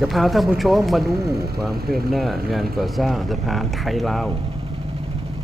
จะพาท่านผู้ชมมาดูความเคืบหน้างานก่อสร้างสะพานไทยลาว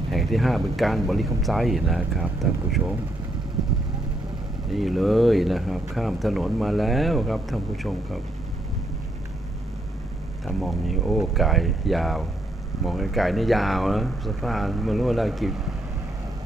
แห่งที่5เป็นการบริคำไซนะครับท่านผู้ชม นี่เลยนะครับ ข้ามถนนมาแล้วครับท่านผู้ชมครับ ถ้ามองนี้โอ้ไกลยาว มองไกลๆนี่ยาวนะสะพานมันรู้ว่ากี่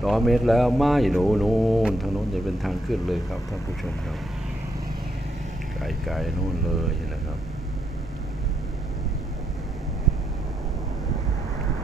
ร้อยเมตรแล้วไม่รู้นู่นถนนจะเป็นทางขึ้นเลยครับท่านผู้ชมครับไกลๆนู่นเลยนะครับ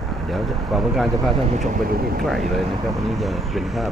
อ่าเดี๋ยวจะความต้องการจะพาท่านผู้ชมไปดูใกล้ๆเลยนะครับวันนี้จะเป็นภาพ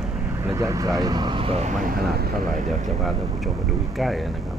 ระยะไกลหน่อยก็ไม่ขนาดเท่าไหร่เดี๋ยวจะพาท่านผู้ชมไปดูใกล้ๆนะครับ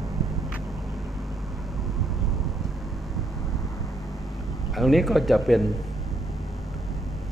อันนี้ก็จะเป็น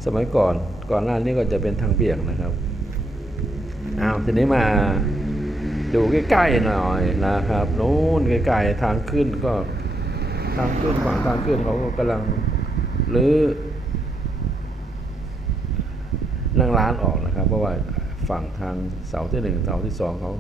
สมัยก่อนก่อนหน้านี้ก็จะเป็นทางเบี่ยงนะครับอ้าวทีนี้มาดูใกล้ๆหน่อยนะครับโน้นใกล้ๆทางขึ้นก็ทางขึ้นฝั่งทางขึ้นเขาก็กำลังรื้อ นั่งร้านออกนะครับ เพราะว่าฝั่งทางเสาที่หนึ่งเสาที่สองเขา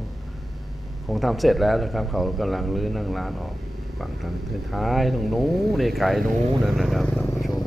คงทำเสร็จแล้วนะครับ เขากำลังรื้อนั่งร้านออกฝั่งทางท้ายตรงนู้นในไกลนู้นนั่นนะครับท่านผู้ชม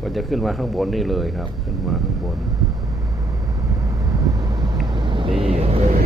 ก็จะขึ้นมาข้างบนนี่เลยครับ ขึ้นมาข้างบน นี่เลย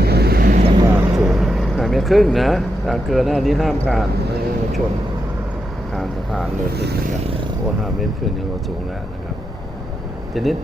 สะพานสูงห้าเมตรครึ่งนะถ้าเกินหน้านี้ห้ามผ่านชนผ่านสะพานเลยนะครับโอ้ห้าเมตรครึ่งนี่ก็สูงแล้วนะครับทีนี้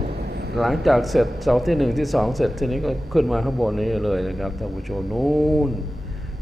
หลังจากเสร็จเสาที่หนึ่งที่สองเสร็จทีนี้ก็ขึ้นมาข้างบนนี้เลยนะครับท่านผู้ชมนู้น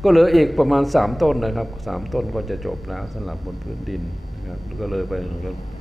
ก็เหลืออีกประมาณ 3 ต้นนะครับสามต้นก็จะจบแล้วสำหรับบนพื้นดินนะครับก็เลยไป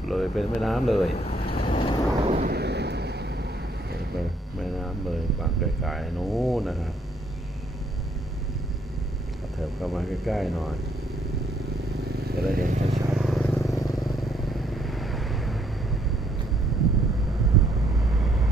เลยเป็นแม่น้ำเลยเลยไปแม่น้ำเลยฝั่งไกลๆนู้นนะครับเถิบเข้ามาใกล้ๆหน่อยจะได้เห็นชัดๆ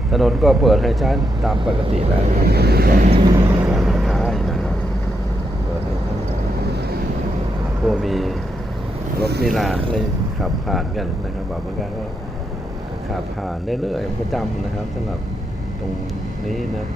ถ นนก็เปิดให้ใช้ตามปกติแล้วนะครับการค้านะครับเปิดให้ท่านผู้มีรถมีลาเลยขับผ่านกันนะครับบอกเหมือกันก็ขับผ่านเรื่อยๆประจำนะครับสำหรับตรงนี้นะ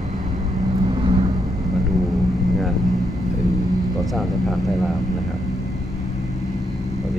มาดูงานก่อสร้างสะพานไทยรามนะครับ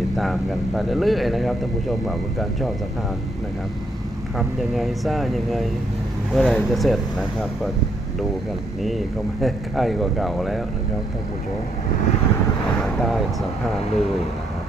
ติดตามกันไปเรื่อยๆนะครับท่านผู้ชมบอกเหมือนกันชอบสะพานนะครับ ทำยังไงสร้างยังไง เมื่อไหร่จะเสร็จนะครับก็ดูกันนี่ก็ไม่ใกล้กว่าเก่าแล้วนะครับท่านผู้ชมมาใต้สะพานเลยนะครับ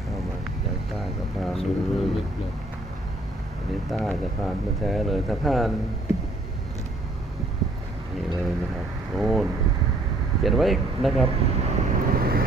เข้ามาจากใต้สะพานเลยอันนี้ใต้สะพานแท้เลยสะพานนี่เลยนะครับโน่นเขียนไว้นะครับ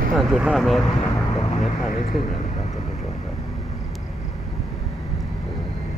5.5 เมตรนะ เมตร5เมตรครึ่งนะครับท่านผู้ชมครับ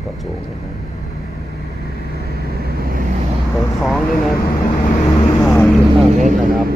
ก็สูงนะครับตรงท้องนี่นะ5.5เมตรนะครับ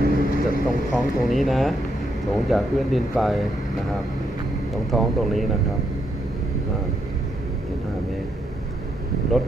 จะตรงท้องตรงนี้นะสูงจากพื้นดินไปนะครับ ตรงท้องตรงนี้นะครับ5.5เมตรรถ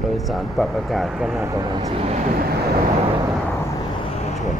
โดยสารปรับอากาศก็น่าประมาณ4เมตรครึ่งชน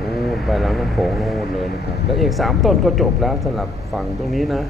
โอ้นไปหลังน้ำโขงโน่นเลยนะครับ แล้วอีกสามต้นก็จบแล้วสำหรับฝั่งตรงนี้นะ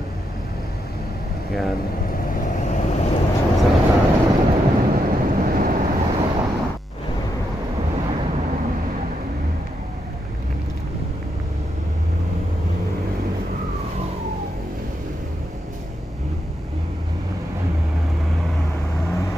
งานสาขา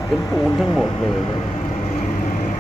เป็นปูนทั้งหมดเลยนะ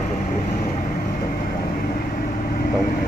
เป็นปูนทั้งหมด ตรงไหน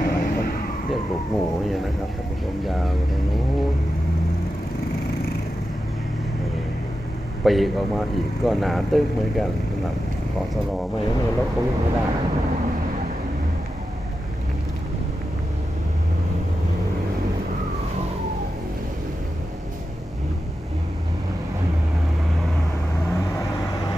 อะไรก็เรียกลูกหมูเนี่ยนะครับท่านผู้ชมยาวตรงนู้นปีกออกมาอีกก็หนาตึ๊กเหมือนกันสำหรับขอสลอไม่งั้นรถเขาวิ่งไม่ได้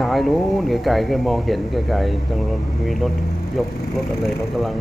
ท้ายนู้นไกลๆก็มองเห็นไกลๆจังมีรถยกรถอะไรเขากำลัง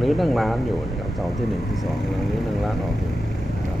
รื้อนั่งร้านอยู่นะครับเสาที่หนึ่งที่สองกำลังรื้อนั่งร้านออกอยู่นะครับ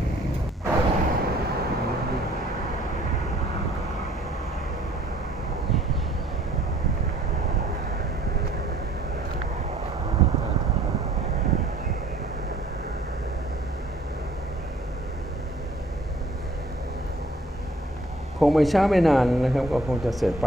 งไม่ช้าไม่นานนะครับ ก็คงจะเสร็จไป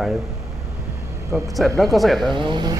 ก็เสร็จแล้วก็เสร็จแล้วนะ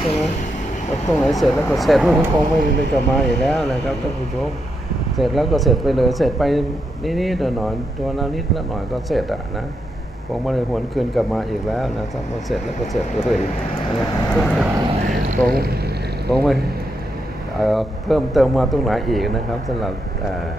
ใช่ไหมก็ตรงไหนเสร็จแล้วก็เสร็จมันคงไม่ได้กลับมาอีกแล้วนะครับท่านผู้ชมเสร็จแล้วก็เสร็จไปเลยเสร็จไปนิดๆหน่อยๆตัวละนิดละหน่อยก็เสร็จอะนะคงไม่ได้หวนคืนกลับมาอีกแล้วนะถ้าพอเสร็จแล้วก็เสร็จเลยนะคงคงไม่เอ่อเพิ่มเติมมาตรงไหนอีกนะครับสำหรับอ่อ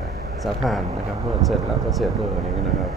สะพานนะครับเมื่อเสร็จแล้วก็เสร็จเลยนะครับ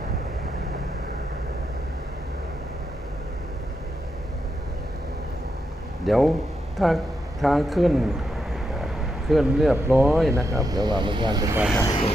เดี๋ยวถ้าทางขึ้นขึ้นเรียบร้อยนะครับ เดี๋ยวว่าเป็นการเป็นการทำเป็น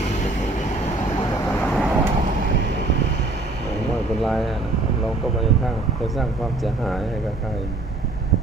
ไม่เป็นไรนะครับเราก็ไปสร้างไปสร้างความเสียหายให้กับใคร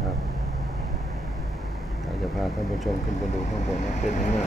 ครับถ้าจะพาท่านผู้ชมขึ้นไปดูข้างบนว่าเป็นยังไง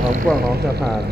ความกว้างของสะพาน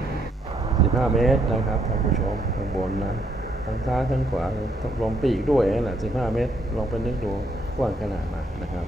15 เมตรนะครับท่านผู้ชมข้างบนนะ ทั้งซ้ายทั้งขวาต้องลงปีกด้วยนั่นแหละ15เมตร ลองไปนึกดูกว้างขนาดไหนนะครับ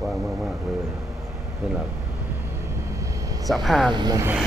กว้างมากๆเลยสำหรับสะพานนะครับ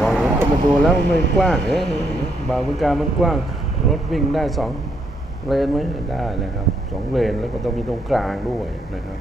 มองก็มาดูแล้วมันไม่กว้างเอ๊ะบางบริการมันกว้าง รถวิ่งได้สองเลนไหมได้นะครับสองเลนแล้วก็ต้องมีตรงกลางด้วยนะครับ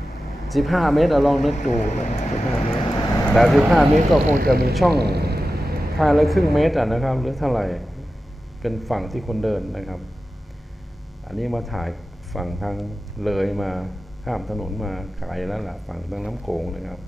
15เมตรเอาลองนึกดูนะ15เมตรแต่15เมตรก็คงจะมีช่องค่าละครึ่งเมตรอะนะครับหรือเท่าไหร่ เป็นฝั่งที่คนเดินนะครับ อันนี้มาถ่ายฝั่งทางเลยมาข้ามถนนมาไกลแล้วล่ะฝั่งทางน้ำโขงนะครับ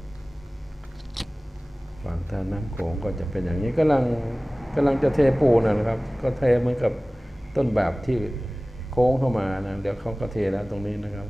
ฝั่งทางน้ำโขงก็จะเป็นอย่างนี้กำลังกำลังจะเทปูนนะครับ ก็เทเหมือนกับต้นแบบที่โค้งเข้ามานะเดี๋ยวเขาก็เทแล้วตรงนี้นะครับ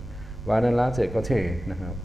วานนั้นร้านเสร็จก็เทนะครับ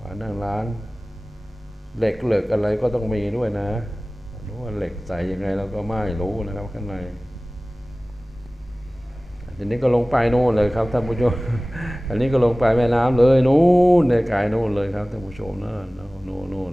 วานนั่งร้านเหล็กเหล็กอะไรก็ต้องมีด้วยนะ รู้ว่าเหล็กใส่ยังไงเราก็ไม่รู้นะครับข้างในทีนี้ก็ลงไปโน่นเลยครับท่านผู้ชม อันนี้ก็ลงไปแม่น้ำเลยนู่นในกลโน่นเลยครับท่านผู้ชมนะโน่นโน่นโน่น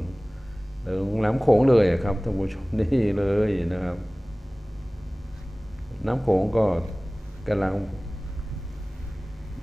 ลงน้ำโขงเลยครับท่านผู้ชมนี่เลยนะครับ น้ำโขงก็กำลัง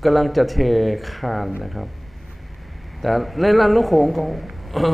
กำลังจะเทคานนะครับ แต่ในร้านลูกโขงเขา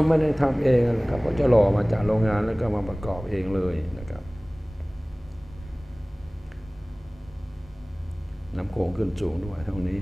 ไม่ได้ทำเองนะครับเขาจะรอมาจากโรงงานแล้วก็มาประกอบเองเลยนะครับน้ำโขงขึ้นสูงด้วยเท่านี้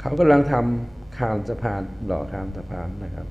เขากำลังทำคานสะพานหล่อคานสะพานนะครับ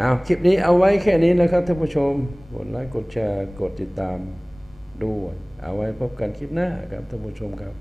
เอาคลิปนี้เอาไว้แค่นี้นะครับท่านผู้ชม กดไลค์กดแชร์กดติดตามด้วย เอาไว้พบกันคลิปหน้าครับท่านผู้ชมครับ